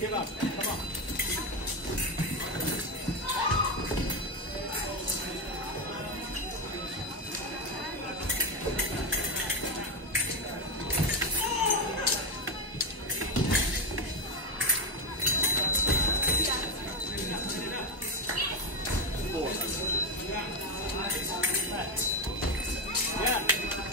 Don't give up.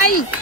Ai!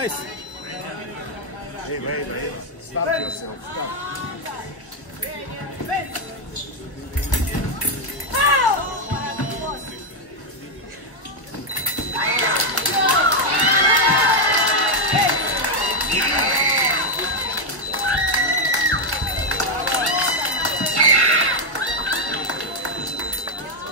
Nice. Hey, wait, wait. Stop yourself. Stop.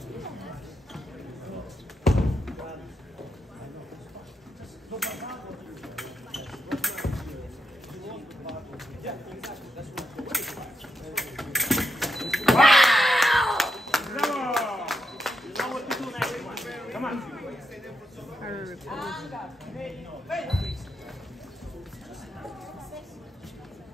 Yeah.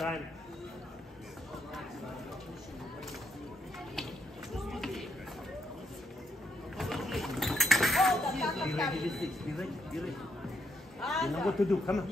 time. Oh, be ready, be ready. Ah, you know what to do. Come on.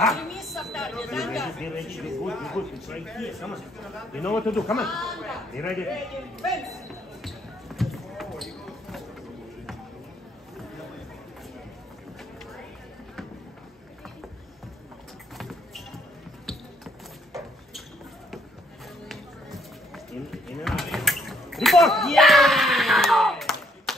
Be ready, be good, be good. Right here. Come on. You know what to do. Come on. Be ready.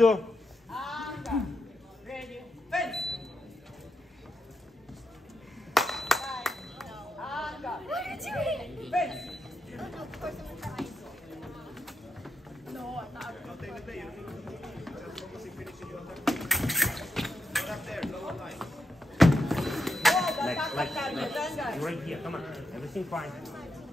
sentido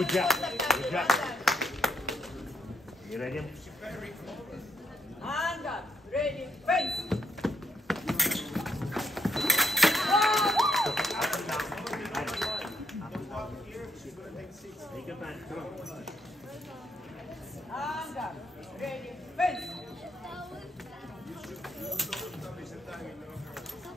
Good job. Good job. You ready? Hand up. Ready. Face.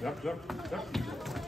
Yep, yep, yep.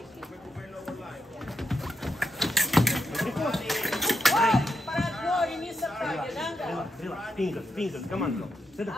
Relax, relax. Fingers, fingers. Come on. Sit down.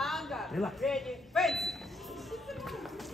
Relax. Ready. Face.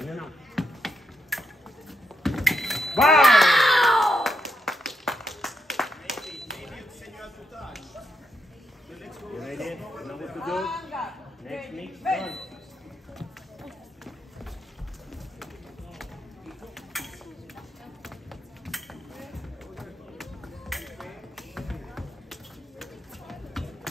In and out.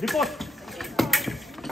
Riposte.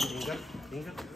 Vinga, vinga.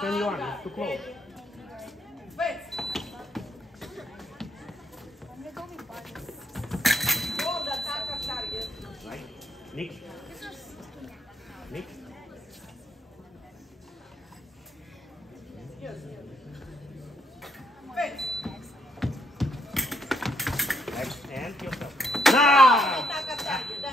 Send you on. It's too close.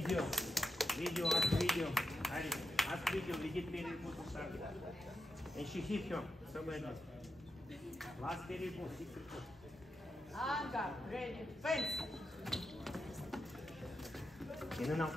video. Video ask video. Allez, ask video, we get penalty booth to start. And she hit him. Somebody. Last penalty booth, six report. En garde, ready, fence. In and out.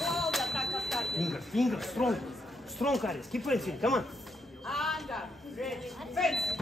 Hold, attack, attack. Finger, finger, strong. Strong, Aris. Keep fencing, come on. En garde, ready, fence.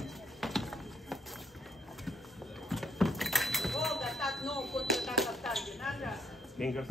Venga.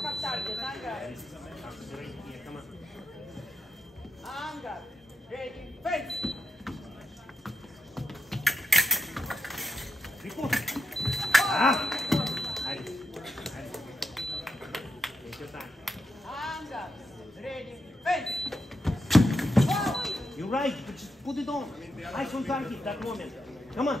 that moment. Come on.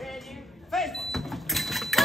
Ready, face. Go!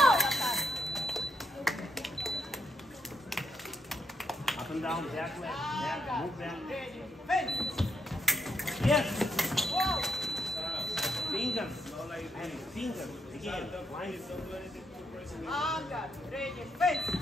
Up and down, back, left, back, move back. Ready, face. Yes. Whoa. Fingers and fingers again. Line. Arm guard. Ready, face.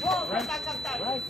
Whoa, right, right, right.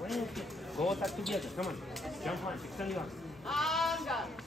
right. Go attack together. Come on. Jump on. Extend your arm. Arm.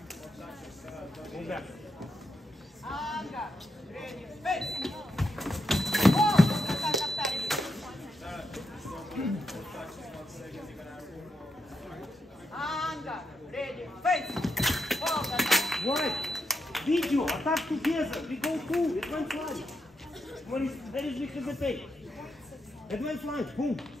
flank. Boom.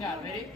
En garde, ready?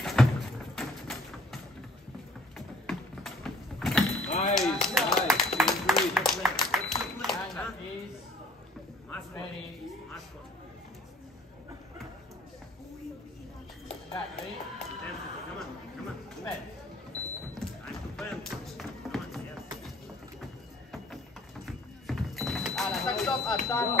start.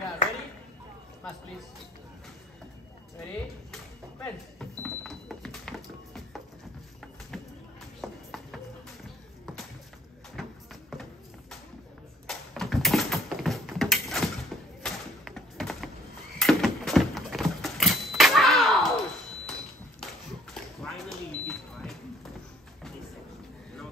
Yeah, ready? Mass, please.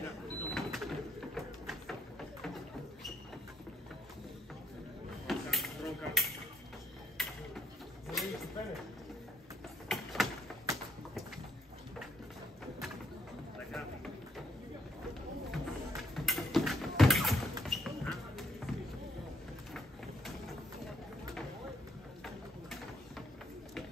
ちょっと。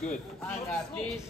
Good. And, uh, please,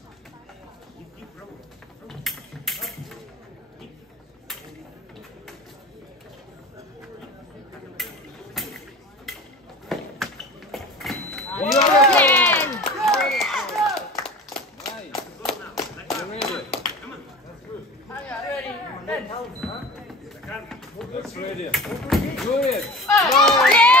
That's ready. Oh, yeah.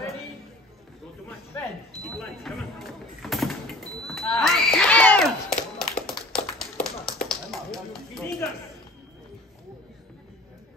Ready? Go to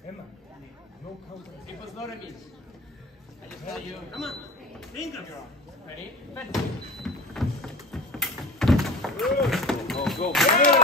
Emma. No counter. It was not a miss. I just tell you. Come on. Fingers. Ready? Gol!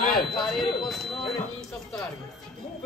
Do Ah, it. Carriere posture, knees of target. Move.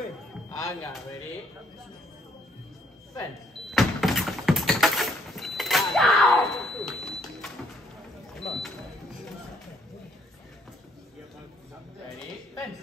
En garde, ready? Fence. Ready? Fence.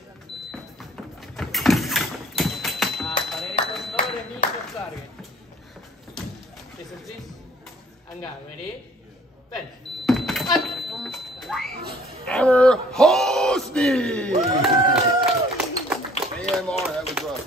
Ah, parere controllo, knees of target. This is this. En garde, ready? Fence. Hammer AMR, that was rough.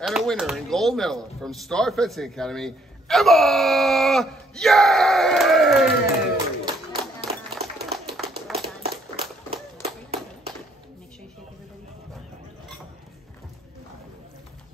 And a winner in gold medal from Star Fencing Academy, Emma Yay!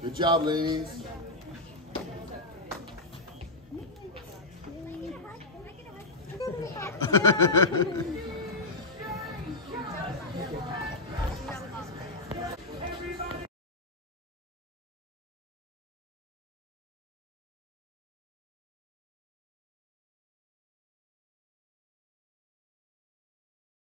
Good job, ladies.